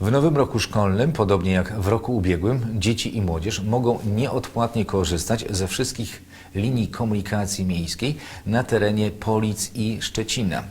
W nowym roku szkolnym, podobnie jak w roku ubiegłym, dzieci i młodzież mogą nieodpłatnie korzystać ze wszystkich linii komunikacji miejskiej na terenie Polic i Szczecina.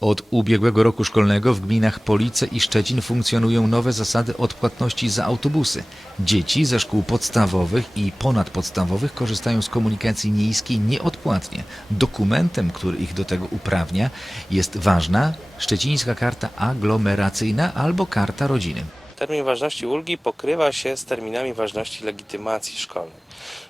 Od ubiegłego roku szkolnego w gminach Police i Szczecin funkcjonują nowe zasady odpłatności za autobusy. Dzieci ze szkół podstawowych i ponadpodstawowych korzystają z komunikacji miejskiej nieodpłatnie. Dokumentem, który ich do tego uprawnia, jest ważna szczecińska karta aglomeracyjna albo karta rodziny. Termin ważności ulgi pokrywa się z terminami ważności legitymacji szkolnej.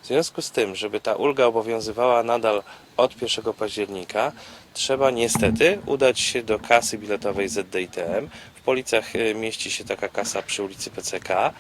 W związku z tym, żeby ta ulga obowiązywała nadal od 1 października, trzeba niestety udać się do kasy biletowej ZDITM. W Policach y, mieści się taka kasa przy ulicy PCK.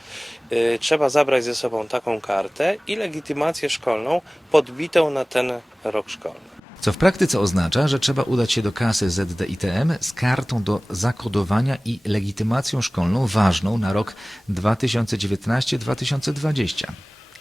Y, Trzeba zabrać ze sobą taką kartę i legitymację szkolną podbitą na ten rok szkolny. Co w praktyce oznacza, że trzeba udać się do kasy ZDITM z kartą do zakodowania i legitymacją szkolną ważną na rok 2019-2020.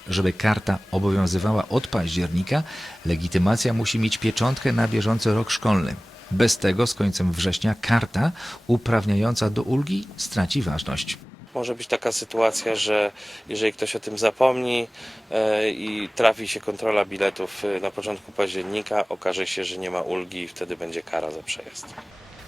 Żeby karta obowiązywała od października, legitymacja musi mieć pieczątkę na bieżący rok szkolny. Bez tego z końcem września karta uprawniająca do ulgi straci ważność. Może być taka sytuacja, że jeżeli ktoś o tym zapomni e, i trafi się kontrola biletów e, na początku października, okaże się, że nie ma ulgi i wtedy będzie kara za przejazd.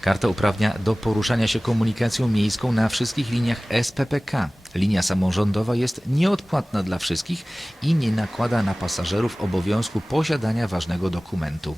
Karta uprawnia do poruszania się komunikacją miejską na wszystkich liniach SPPK. Linia samorządowa jest nieodpłatna dla wszystkich i nie nakłada na pasażerów obowiązku posiadania ważnego dokumentu.